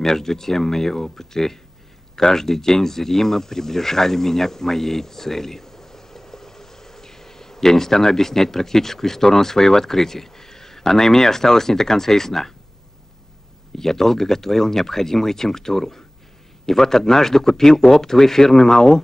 Между тем, мои опыты каждый день зримо приближали меня к моей цели. Я не стану объяснять практическую сторону своего открытия. Она и мне осталась не до конца ясна. Я долго готовил необходимую тинктуру. И вот однажды купил у оптовой фирмы МАО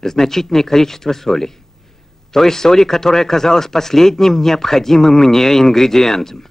значительное количество соли. Той соли, которая оказалась последним необходимым мне ингредиентом.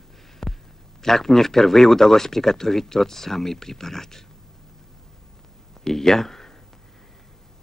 Так мне впервые удалось приготовить тот самый препарат. И я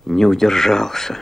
не удержался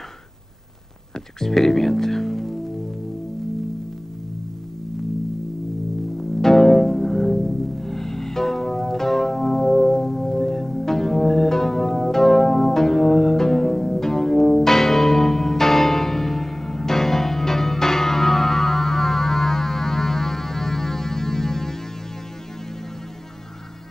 от эксперимента.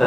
Ha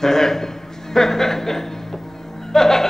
ha ha.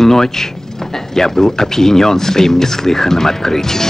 Ночь я был опьянен своим неслыханным открытием.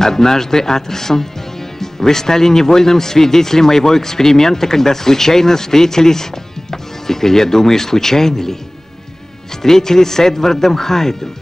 Однажды, Атерсон, вы стали невольным свидетелем моего эксперимента, когда случайно встретились... Теперь я думаю, случайно ли? Встретились с Эдвардом Хайдом.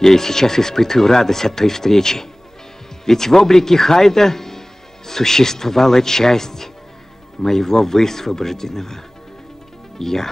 Я и сейчас испытываю радость от той встречи. Ведь в облике Хайда существовала часть моего высвобожденного «я».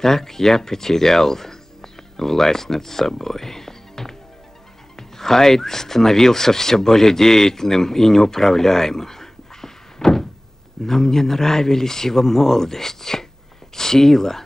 Так я потерял власть над собой. Хайд становился все более деятельным и неуправляемым. Но мне нравились его молодость, сила,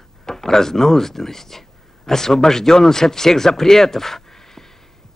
разнузданность, освобожденность от всех запретов.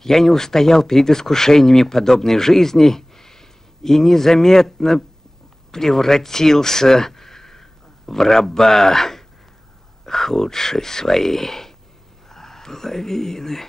Я не устоял перед искушениями подобной жизни и незаметно превратился в раба худшей своей половины.